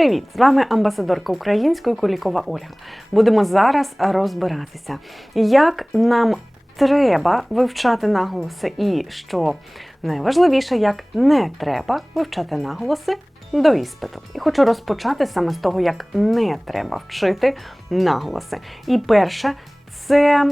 Привіт! З вами амбасадорка української Кулікова Ольга. Будемо зараз розбиратися, як нам треба вивчати наголоси, і що найважливіше, як не треба вивчати наголоси до іспиту. І хочу розпочати саме з того, як не треба вчити наголоси. І перше, це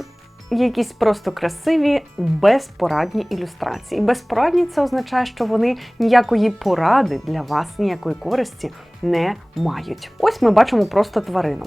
якісь просто красиві безпорадні ілюстрації. Безпорадні це означає, що вони ніякої поради для вас, ніякої користі не мають. Ось ми бачимо просто тварину.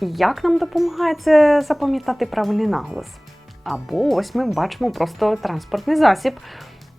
Як нам допомагає це запам'ятати правильний наголос? Або ось ми бачимо просто транспортний засіб.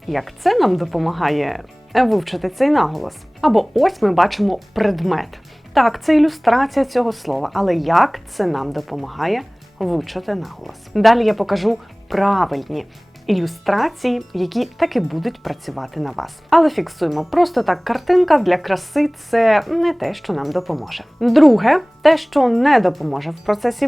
Як це нам допомагає вивчити цей наголос? Або ось ми бачимо предмет. Так, це ілюстрація цього слова, але як це нам допомагає вивчити наголос? Далі я покажу правильні ілюстрації, які так і будуть працювати на вас. Але фіксуємо, просто так картинка для краси це не те, що нам допоможе. Друге, те, що не допоможе в процесі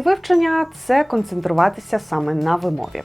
вивчення, це концентруватися саме на вимові.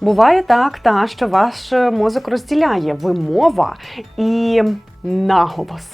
Буває так, та що ваш мозок розділяє вимова і наголос.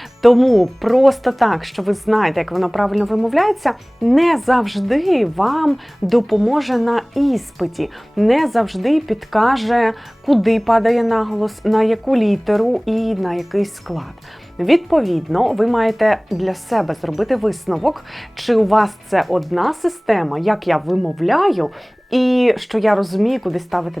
Тому просто так, що ви знаєте, як воно правильно вимовляється, не завжди вам допоможе на іспиті, не завжди підкаже, куди падає наголос, на яку літеру і на який склад. Відповідно, ви маєте для себе зробити висновок, чи у вас це одна система, як я вимовляю, і що я розумію, куди ставити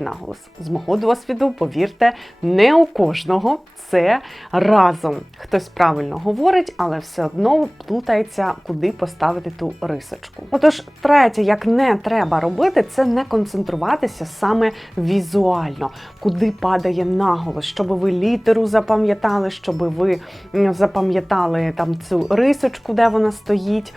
наголос. З мого досвіду, повірте, не у кожного це разом. Хтось правильно говорить, але все одно плутається, куди поставити ту рисочку. Отож, третє, як не треба робити, це не концентруватися саме візуально, куди падає наголос, щоб ви літеру запам'ятали, щоб ви запам'ятали там цю рисочку, де вона стоїть,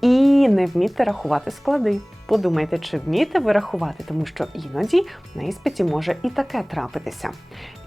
і не вміти рахувати склади. Подумайте, чи вмієте ви рахувати, тому що іноді на іспиті може і таке трапитися.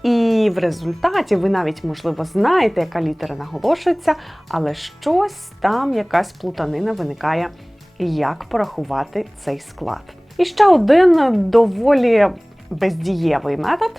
І в результаті ви навіть, можливо, знаєте, яка літера наголошується, але щось там, якась плутанина виникає, як порахувати цей склад. І ще один доволі бездієвий метод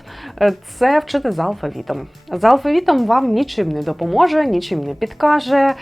це вчити з алфавітом. З алфавітом вам нічим не допоможе, нічим не підкаже.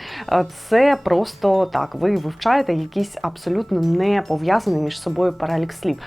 Це просто так, ви вивчаєте якийсь абсолютно не пов'язаний між собою перелік слів.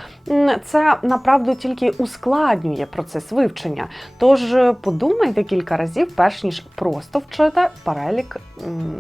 Це направду тільки ускладнює процес вивчення. Тож подумайте кілька разів, перш ніж просто вчити перелік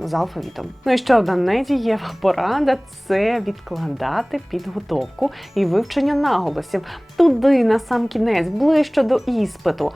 з алфавітом. Ну і ще одна недієва порада це відкладати підготовку і вивчення наголосів туди на сам кінець, ближче до іспиту.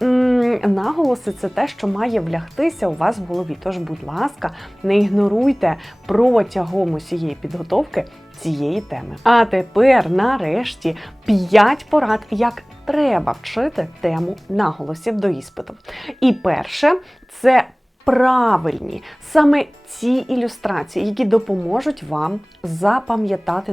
Наголоси це те, що має влягтися у вас в голові. Тож, будь ласка, не ігноруйте протягом усієї підготовки цієї теми. А тепер, нарешті, 5 порад, як треба вчити тему наголосів до іспиту. І перше, це правильні саме ці ілюстрації, які допоможуть вам запам'ятати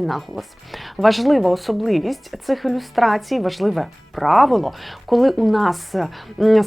наголос. Важлива особливість цих ілюстрацій, важливе правило, коли у нас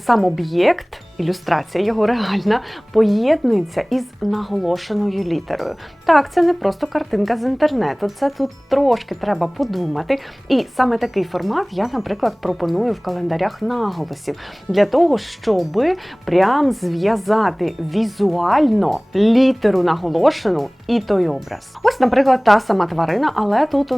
сам об'єкт, ілюстрація його реальна, поєднується із наголошеною літерою. Так, це не просто картинка з інтернету, це тут трошки треба подумати. І саме такий формат я, наприклад, пропоную в календарях наголосів для того, щоб прям зв'язати візуально літеру наголошену і той образ. Ось, наприклад, та сама тварина, але тут у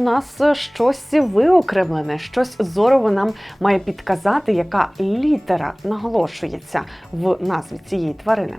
нас щось виокремлене, щось зорово нам має підказати, яка літера наголошується в назві цієї тварини.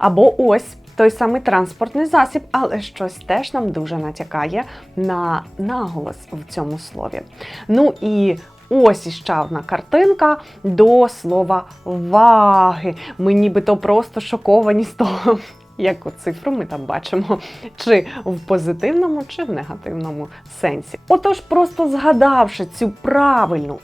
Одо ось той самий транспортний засіб, але щось теж нам дуже натякає на наголос в цьому слові. Ну і Ось іще одна картинка до слова ваги. Ми нібито просто шоковані з того, яку цифру ми там бачимо, чи в позитивному, чи в негативному сенсі. Отож, просто згадавши цю правильну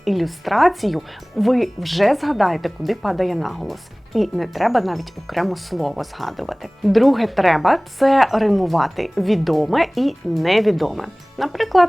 ілюстрацію, ви вже згадаєте, куди падає наголос. І не треба навіть окремо слово згадувати. Друге, треба це римувати відоме і невідоме. Наприклад,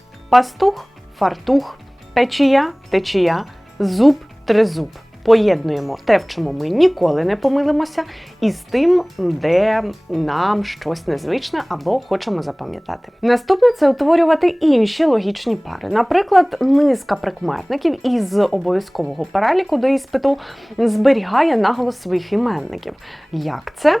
пастух, фартух, печія, течія, зуб, тризуб поєднуємо те, в чому ми ніколи не помилимося, із тим, де нам щось незвичне або хочемо запам'ятати. Наступне це утворювати інші логічні пари. Наприклад, низка прикметників із обов'язкового переліку до іспиту зберігає наголос своїх іменників. Як це?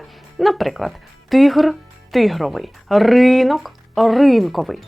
Наприклад, тигр тигровий, ринок ринковий,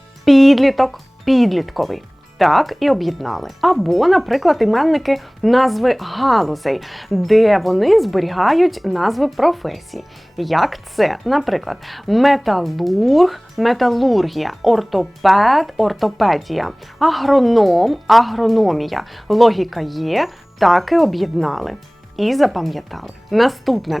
підліток підлітковий. Так і об'єднали. Або, наприклад, іменники назви галузей, де вони зберігають назви професій. Як це, наприклад, металург, металургія, ортопед, ортопедія, агроном, агрономія. Логіка є, так і об'єднали. І запам'ятали. Наступна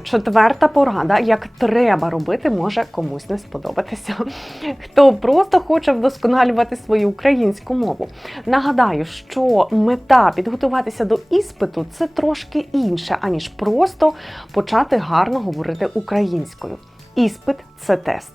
четверта порада, як треба робити, може комусь не сподобатися. Хто просто хоче вдосконалювати свою українську мову. Нагадаю, що мета підготуватися до іспиту це трошки інше, аніж просто почати гарно говорити українською. Іспит це тест.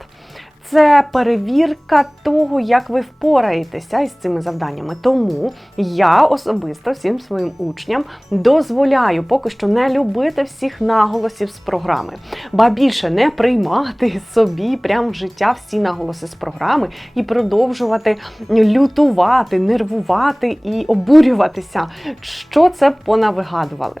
Це перевірка того, як ви впораєтеся із цими завданнями. Тому я особисто всім своїм учням дозволяю поки що не любити всіх наголосів з програми, ба більше не приймати собі прямо в життя всі наголоси з програми і продовжувати лютувати, нервувати і обурюватися. Що це понавигадували?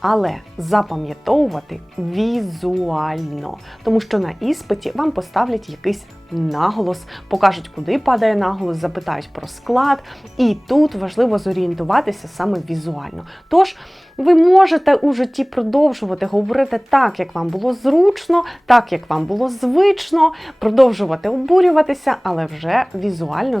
Але запам'ятовувати візуально, тому що на іспиті вам поставлять якийсь наголос, покажуть, куди падає наголос, запитають про склад, і тут важливо зорієнтуватися саме візуально. Тож ви можете у житті продовжувати говорити так, як вам було зручно, так як вам було звично, продовжувати обурюватися, але вже візуально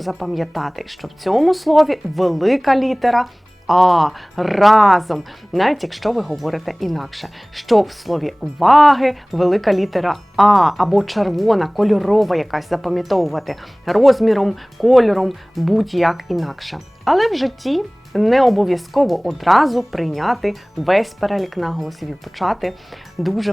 запам'ятати, що в цьому слові велика літера. А разом, навіть якщо ви говорите інакше, що в слові ваги велика літера А або червона, кольорова якась запам'ятовувати розміром, кольором, будь-як інакше. Але в житті не обов'язково одразу прийняти весь перелік наголосів і почати дуже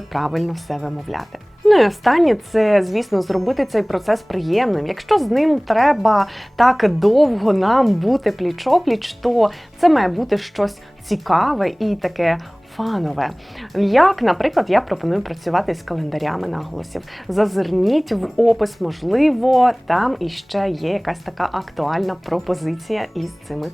правильно все вимовляти. Ну і останнє це, звісно, зробити цей процес приємним. Якщо з ним треба так довго нам бути пліч-опліч, то це має бути щось цікаве і таке. Фанове, як, наприклад, я пропоную працювати з календарями наголосів. Зазирніть в опис, можливо, там іще є якась така актуальна пропозиція із цими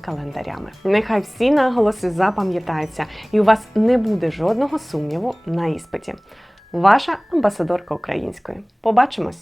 календарями. Нехай всі наголоси запам'ятаються, і у вас не буде жодного сумніву на іспиті. Ваша амбасадорка української. Побачимось!